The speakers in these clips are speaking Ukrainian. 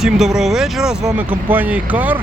Всім доброго вечора, з вами компанія Car.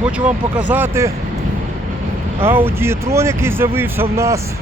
Хочу вам показати Audi e-tron, який з'явився в нас.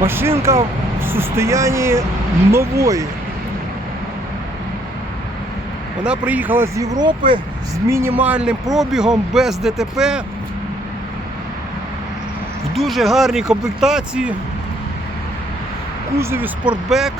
Машинка в состоянні нової. Вона приїхала з Європи з мінімальним пробігом, без ДТП, в дуже гарній комплектації, кузові спортбек.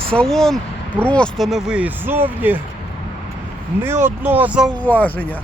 Салон просто новий ззовні, ні одного зауваження.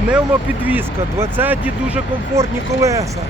Пневмопідвізка, 20 дуже комфортні колеса,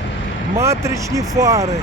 матричні фари,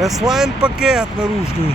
S-Line пакет наружний,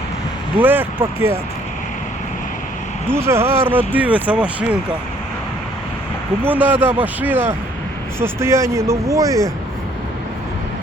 Black пакет. Дуже гарно дивиться машинка. Кому треба машина в состоянні нової,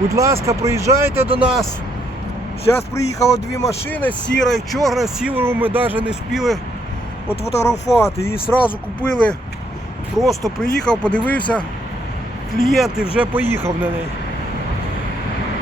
будь ласка, приїжджайте до нас. Зараз приїхало дві машини, сіра і чорна, сіру ми навіть не встигли фотографувати. Її одразу купили, просто приїхав, подивився, клієнт і вже поїхав на неї.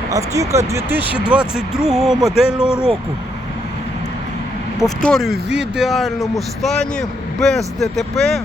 Автівка 2022 модельного року. Повторюю, в ідеальному стані, без ДТП.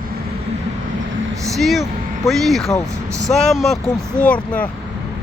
Сів, поїхав. Сама комфортна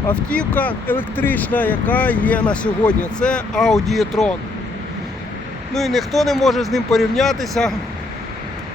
автівка електрична, яка є на сьогодні. Це Audi e-tron. Ну і ніхто не може з ним порівнятися.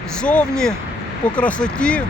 Ззовні по красоті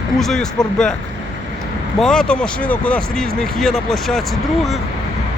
в кузові спортбек. Багато машинок у нас різних є на площадці других.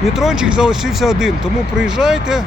Нітрончик залишився один. Тому приїжджайте,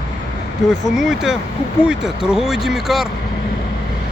телефонуйте, купуйте. Торговий Дімікар.